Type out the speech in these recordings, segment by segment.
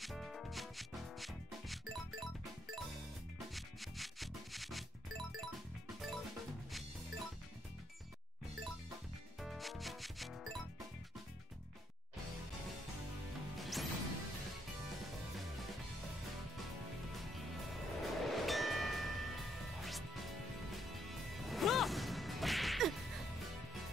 あ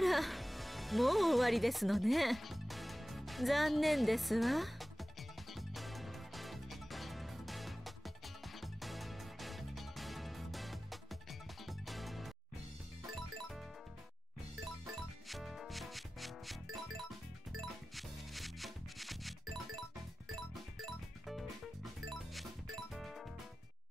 らもう終わりですのね。残念ですわ。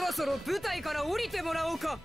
ろそろ舞台から降りてもらおうか。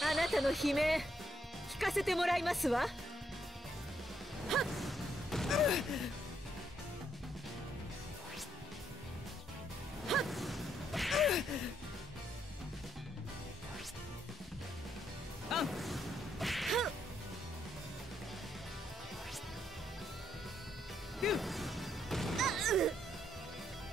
あなたの悲鳴聞かせてもらいますわ。はっ。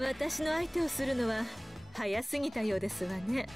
私の相手をするのは早すぎたようですわね。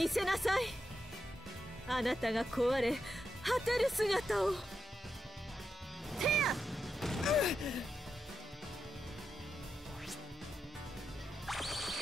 見せなさい。あなたが壊れ果てる姿を。テア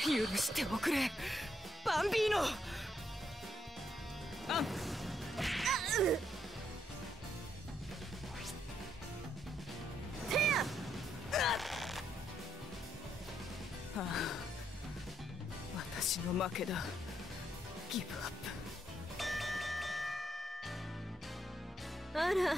許しておくれ。バンビーノ。あテアあ。私の負けだ。ギブアップあら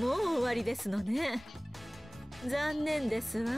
もう終わりですのね。残念ですわ。